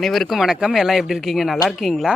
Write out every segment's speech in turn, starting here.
அனைவருக்கும் வணக்கம். எல்லாம் எப்படி இருக்கீங்க? நல்லா இருக்கீங்களா?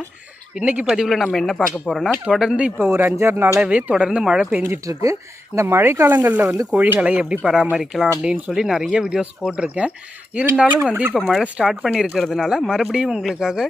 இன்றைக்கி பதிவில் நம்ம என்ன பார்க்க போகிறோன்னா தொடர்ந்து இப்போ ஒரு அஞ்சாறு நாளாகவே தொடர்ந்து மழை பெஞ்சிட்ருக்கு. இந்த மழைக்காலங்களில் வந்து கோழிகளை எப்படி பராமரிக்கலாம் அப்படின்னு சொல்லி நிறைய வீடியோஸ் போட்டிருக்கேன். இருந்தாலும் வந்து இப்போ மழை ஸ்டார்ட் பண்ணியிருக்கிறதுனால மறுபடியும் உங்களுக்காக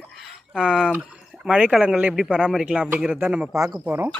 மழைக்காலங்களில் எப்படி பராமரிக்கலாம் அப்படிங்கிறது தான் நம்ம பார்க்க போகிறோம்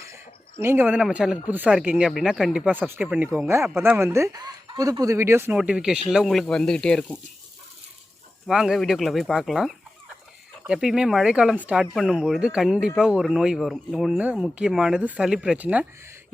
நீங்கள் வந்து நம்ம சேனலுக்கு புதுசாக இருக்கீங்க அப்படின்னா கண்டிப்பாக சப்ஸ்கிரைப் பண்ணிக்கோங்க. அப்போ தான் வந்து புது புது வீடியோஸ் நோட்டிஃபிகேஷனில் உங்களுக்கு வந்துக்கிட்டே இருக்கும். வாங்க வீடியோக்குள்ளே போய் பார்க்கலாம். எப்பயுமே மழைக்காலம் ஸ்டார்ட் பண்ணும்பொழுது கண்டிப்பாக ஒரு நோய் வரும். ஒன்று முக்கியமானது சளி பிரச்சனை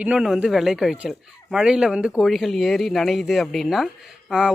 இன்னொன்று வந்து வெள்ளை கழிச்சல். மழையில் வந்து கோழிகள் ஏறி நனையுது அப்படின்னா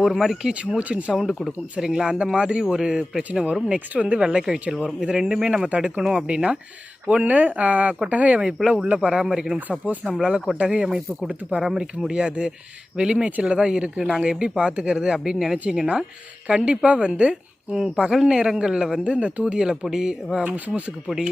ஒரு மாதிரி கீச்சு மூச்சின் சவுண்டு கொடுக்கும். சரிங்களா? அந்த மாதிரி ஒரு பிரச்சனை வரும். நெக்ஸ்ட் வந்து வெள்ளை கழிச்சல் வரும். இது ரெண்டுமே நம்ம தடுக்கணும் அப்படின்னா ஒன்று கொட்டகை அமைப்பில் உள்ளே பராமரிக்கணும். சப்போஸ் நம்மளால் கொட்டகை அமைப்பு கொடுத்து பராமரிக்க முடியாது. வெளிமேய்ச்சலில் தான் இருக்குது நாங்கள் எப்படி பார்த்துக்கிறது அப்படின்னு நினச்சிங்கன்னா கண்டிப்பாக வந்து பகல் நேரங்களில் வந்து இந்த தூதியலை பொடி முசுமுசுக்கு பொடி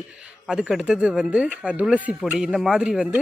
அதுக்கு அடுத்தது வந்து துளசி பொடி இந்த மாதிரி வந்து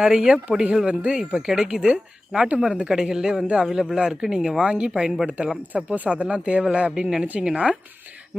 நிறைய பொடிகள் வந்து இப்போ கிடைக்குது. நாட்டு மருந்து கடைகள்லேயே வந்து அவைலபிளாக இருக்குது நீங்கள் வாங்கி பயன்படுத்தலாம். சப்போஸ் அதெல்லாம் தேவலை அப்படின்னு நினச்சிங்கன்னா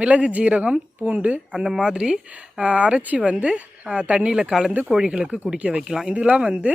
மிளகு ஜீரகம் பூண்டு அந்த மாதிரி அரைச்சி வந்து தண்ணியில் கலந்து கோழிகளுக்கு குடிக்க வைக்கலாம். இதெல்லாம் வந்து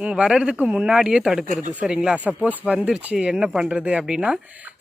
வர்றதுக்கு முன்னாடியே தடுக்கிறது சரிங்களா? சப்போஸ் வந்துருச்சு என்ன பண்ணுறது அப்படின்னா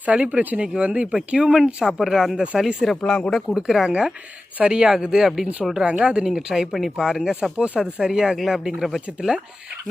சளி பிரச்சனைக்கு வந்து இப்போ கியூமன் சாப்பிட்ற அந்த சளி சிரப்லாம் கூட கொடுக்குறாங்க. சரியாகுது அப்படின்னு சொல்கிறாங்க அது நீங்கள் ட்ரை பண்ணி பாருங்கள் சப்போஸ் அது சரியாகலை அப்படிங்கிற பட்சத்தில்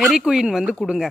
மெரிகுயின் வந்து கொடுங்க.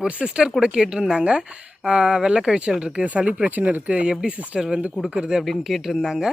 ஒரு சிஸ்டர் கூட கேட்டிருந்தாங்க. வெள்ளக்கழிச்சல் இருக்குது சளி பிரச்சனை இருக்குது எப்படி சிஸ்டர் வந்து கொடுக்குறது அப்படின்னு கேட்டிருந்தாங்க.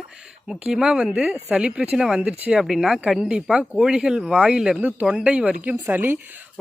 முக்கியமாக வந்து சளி பிரச்சனை வந்துருச்சு அப்படின்னா கண்டிப்பாக கோழிகள் வாயிலிருந்து தொண்டை வரைக்கும் சளி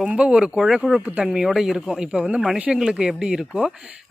ரொம்ப ஒரு குழகுழப்பு தன்மையோடு இருக்கும். இப்போ வந்து மனுஷங்களுக்கு எப்படி இருக்கோ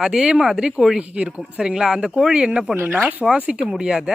அதே மாதிரி கோழிக்கு இருக்கும். சரிங்களா? அந்த கோழி என்ன பண்ணுன்னா சுவாசிக்க முடியாத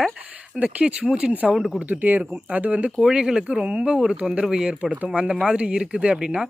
அந்த கீச் மூச்சின் சவுண்டு கொடுத்துட்டே இருக்கும். அது வந்து கோழிகளுக்கு ரொம்ப ஒரு தொந்தரவு ஏற்படுத்தும். அந்த மாதிரி இருக்குது அப்படின்னா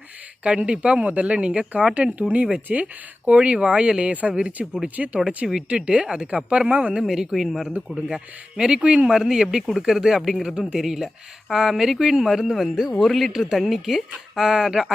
கண்டிப்பாக முதல்ல நீங்கள் காட்டன் துணி வச்சு கோழி வாயிலே லேசாக விரித்து பிடிச்சி தொடச்சி விட்டுட்டு அதுக்கப்புறமா வந்து மெரிக்குயின் மருந்து கொடுங்க. மெரிக்குயின் மருந்து எப்படி கொடுக்கறது அப்படிங்கிறதும் தெரியல. மெரிக்குயின் மருந்து வந்து ஒரு லிட்டர் தண்ணிக்கு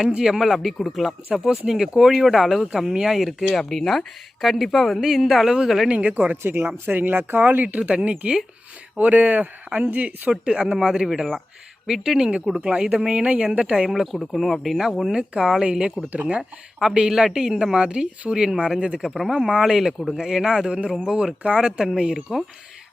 அஞ்சு எம்எல் அப்படி கொடுக்கலாம். சப்போஸ் நீங்கள் கோழியோட அளவு கம்மியாக இருக்குது அப்படின்னா கண்டிப்பாக வந்து இந்த அளவுகளை நீங்கள் குறைச்சிக்கலாம். சரிங்களா? கால் லிட்டர் தண்ணிக்கு ஒரு அஞ்சு சொட்டு அந்த மாதிரி விடலாம். விட்டு நீங்கள் கொடுக்கலாம். இதை மெயினாக எந்த டைமில் கொடுக்கணும் அப்படின்னா ஒன்று காலையிலே கொடுத்துருங்க. அப்படி இல்லாட்டி இந்த மாதிரி சூரியன் மறைஞ்சதுக்கப்புறமா மாலையில் கொடுங்க. ஏன்னா அது வந்து ரொம்ப ஒரு காரத்தன்மை இருக்கும்.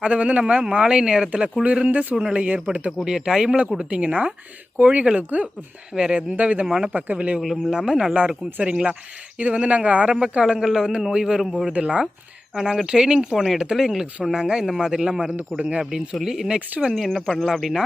அதை வந்து நம்ம மாலை நேரத்தில் குளிர்ந்த சூழ்நிலை ஏற்படுத்தக்கூடிய டைமில் கொடுத்தீங்கன்னா கோழிகளுக்கு வேறு எந்த விதமான பக்க விளைவுகளும் இல்லாமல் நல்லாயிருக்கும் சரிங்களா? இது வந்து நாங்கள் ஆரம்ப காலங்களில் வந்து நோய் வரும் பொழுதெல்லாம் நாங்கள் ட்ரைனிங் போன இடத்துல எங்களுக்கு சொன்னாங்க இந்த மாதிரிலாம் மருந்து கொடுங்க அப்படின்னு சொல்லி. நெக்ஸ்ட்டு வந்து என்ன பண்ணலாம் அப்படின்னா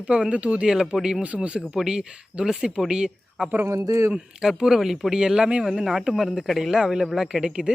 இப்போ வந்து தூதி இலை பொடி முசு முசுக்கு பொடி துளசி பொடி அப்புறம் வந்து கற்பூரவள்ளி பொடி எல்லாமே வந்து நாட்டு மருந்து கடையில் அவைலபிளாக கிடைக்குது.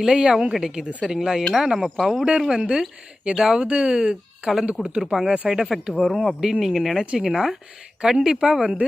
இலையாகவும் கிடைக்குது சரிங்களா? ஏன்னா நம்ம பவுடர் வந்து ஏதாவது கலந்து கொடுத்துருப்பாங்க சைடு எஃபெக்ட் வரும் அப்படின்னு நீங்கள் நினச்சிங்கன்னா கண்டிப்பாக வந்து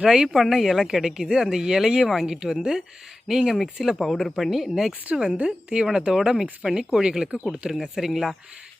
ட்ரை பண்ண இலை கிடைக்கிது. அந்த இலையை வாங்கிட்டு வந்து நீங்கள் மிக்சியில் பவுடர் பண்ணி நெக்ஸ்ட்டு வந்து தீவனத்தோடு மிக்ஸ் பண்ணி கோழிகளுக்கு கொடுத்துருங்க சரிங்களா?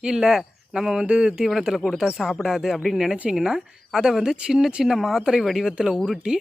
இல்லை நம்ம வந்து தீவனத்தில் கொடுத்தா சாப்பிடாது அப்படின்னு நினச்சிங்கன்னா அதை வந்து சின்ன சின்ன மாத்திரை வடிவத்தில் உருட்டி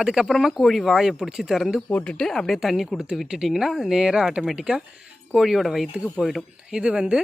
அதுக்கப்புறமா கோழி வாயை பிடிச்சி திறந்து போட்டுட்டு அப்படியே தண்ணி கொடுத்து விட்டுட்டிங்கன்னா நேராக ஆட்டோமேட்டிக்காக கோழியோட வயிற்றுக்கு போயிடும். இது வந்து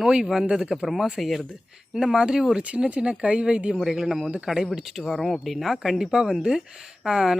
நோய் வந்ததுக்கப்புறமா செய்யறது. இந்த மாதிரி ஒரு சின்ன சின்ன கை வைத்திய முறைகளை நம்ம வந்து கடைபிடிச்சிட்டு வரோம் அப்படின்னா கண்டிப்பாக வந்து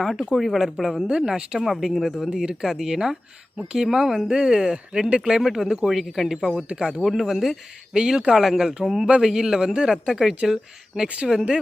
நாட்டுக்கோழி வளர்ப்பில் வந்து நஷ்டம் அப்படிங்கிறது வந்து இருக்காது. ஏன்னா முக்கியமாக வந்து ரெண்டு கிளைமேட் வந்து கோழிக்கு கண்டிப்பாக ஒத்துக்காது. ஒன்று வந்து வெயில் காலங்கள். ரொம்ப வெயிலில் வந்து ரத்த கழிச்சல். நெக்ஸ்ட் வந்து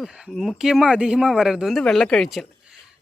முக்கியமாக அதிகமாக வர்றது வந்து வெள்ளக்கழிச்சல்.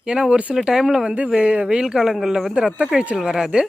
ஏன்னா ஒரு சில டைமில் வந்து வெ வெயில் காலங்களில் வந்து ரத்த கழிச்சல் வராது.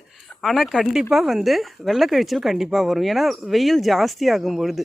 ஆனால் கண்டிப்பாக வந்து வெள்ளை கழிச்சல் கண்டிப்பாக வரும். ஏன்னா வெயில் ஜாஸ்தியாகும் பொழுது.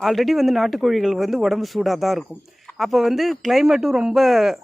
ஆல்ரெடி வந்து நாட்டுக்கோழிகள் வந்து உடம்பு சூடாக தான் இருக்கும். அப்போ வந்து கிளைமேட்டும் ரொம்ப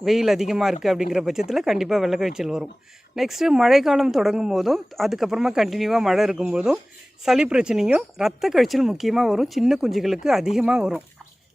வெயில் அதிகமாக இருக்குது அப்படிங்கிற பட்சத்தில் கண்டிப்பாக வெள்ளக்கழிச்சல் வரும். நெக்ஸ்ட்டு மழைக்காலம் தொடங்கும் போதும் அதுக்கப்புறமா கண்டினியூவாக மழை இருக்கும்போதும் சளி பிரச்சனையும் ரத்த கழிச்சல் முக்கியமாக வரும். சின்ன குஞ்சுகளுக்கு அதிகமாக வரும்.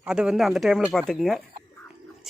அதை வந்து அந்த டைமில் பார்த்துக்குங்க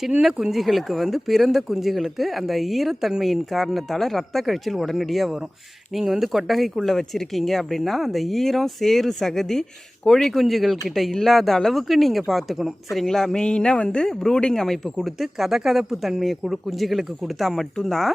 சின்ன குஞ்சுகளுக்கு வந்து பிறந்த குஞ்சுகளுக்கு அந்த ஈரத்தன்மையின் காரணத்தால் ரத்த கழிச்சல் உடனடியாக வரும். நீங்கள் வந்து கொட்டகைக்குள்ளே வச்சுருக்கீங்க அப்படின்னா அந்த ஈரம் சேறு சகதி கோழி குஞ்சுகள்கிட்ட இல்லாத அளவுக்கு நீங்கள் பார்த்துக்கணும் சரிங்களா? மெயினாக வந்து ப்ரூடிங் அமைப்பு கொடுத்து கதகதப்பு தன்மையை கொடு குஞ்சுகளுக்கு கொடுத்தா மட்டும்தான்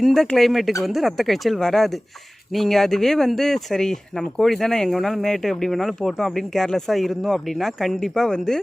இந்த கிளைமேட்டுக்கு வந்து ரத்த கழிச்சல் வராது. நீங்கள் அதுவே வந்து சரி நம்ம கோழி தானே எங்கே வேணாலும் மேட்டு எப்படி வேணாலும் போட்டோம் அப்படின்னு கேர்லெஸ்ஸாக இருந்தோம் அப்படின்னா கண்டிப்பாக வந்து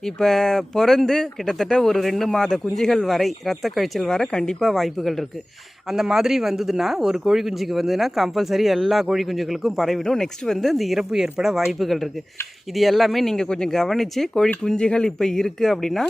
இப்போ பிறந்து கிட்டத்தட்ட ஒரு ரெண்டு மாத குஞ்சுகள் வரை ரத்த கழிச்சல் வர கண்டிப்பாக வாய்ப்புகள் இருக்குது அந்த மாதிரி வந்ததுன்னா ஒரு கோழி குஞ்சுக்கு வந்ததுன்னா கம்பல்சரி எல்லா கோழி குஞ்சுகளுக்கும் பரவிடும். நெக்ஸ்ட் வந்து இந்த இறப்பு ஏற்பட வாய்ப்புகள் இருக்குது இது எல்லாமே நீங்கள் கொஞ்சம் கவனித்து கோழி குஞ்சுகள் இப்போ இருக்குது அப்படின்னா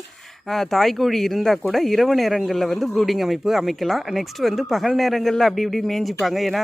ஆஹ், தாய்க்கோழி இருந்தால் கூட இரவு நேரங்களில் வந்து ப்ரூடிங் அமைப்பு அமைக்கலாம். நெக்ஸ்ட் வந்து பகல் நேரங்களில் அப்படி இப்படி மேய்ஞ்சிப்பாங்க. ஏன்னா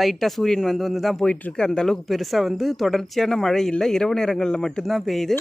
லைட்டாக சூரியன் வந்து வந்து தான் போயிட்டுருக்கு அந்த அளவுக்கு பெருசாக வந்து தொடர்ச்சியான மழை இல்லை. இரவு நேரங்களில் மட்டும்தான் பெய்யுது.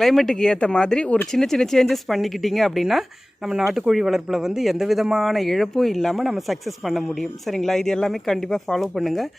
கிளைமேட்டுக்கு ஏற்ற மாதிரி ஒரு சின்ன சின்ன சேஞ்சஸ் பண்ணிக்கிட்டீங்க அப்படின்னா நம்ம நாட்டுக்கோழி வளர்ப்பில் வந்து எந்த விதமான இழப்பும் இல்லாமல் நம்ம சக்ஸஸ் பண்ண முடியும். சரிங்களா? இது எல்லாமே கண்டிப்பாக ஃபாலோ பண்ணுங்கள்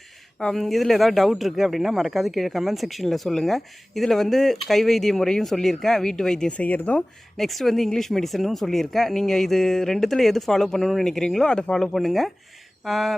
இதில் ஏதாவது டவுட் இருக்குது அப்படின்னா மறக்காத கீழே கமெண்ட் செக்ஷனில் சொல்லுங்கள் இதில் வந்து கை வைத்திய முறையும் சொல்லியிருக்கேன். வீட்டு வைத்தியம் செய்கிறதும் நெக்ஸ்ட் வந்து இங்கிலீஷ் மெடிசனும் சொல்லியிருக்கேன். நீங்கள் இது ரெண்டுத்தில் எது ஃபாலோ பண்ணணும்னு நினைக்கிறீங்களோ அதை ஃபாலோ பண்ணுங்கள்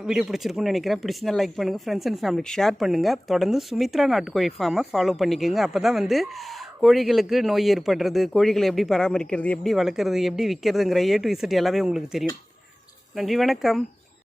வீடியோ பிடிச்சிருக்குன்னு நினைக்கிறேன். பிடிச்சிருந்தா லைக் பண்ணுங்கள் ஃப்ரெண்ட்ஸ் அண்ட் ஃபேமிலிக்கு ஷேர் பண்ணுங்கள் தொடர்ந்து சுமித்ரா நாட்டுக்கோழி ஃபார்மை ஃபாலோ பண்ணிக்கோங்க. அப்போ தான் வந்து கோழிகளுக்கு நோய் ஏற்படுறது கோழிகளை எப்படி பராமரிக்கிறது எப்படி வளர்க்குறது எப்படி விற்கிறதுங்கிற ஏ டு இசட் எல்லாமே உங்களுக்கு தெரியும். நன்றி வணக்கம்.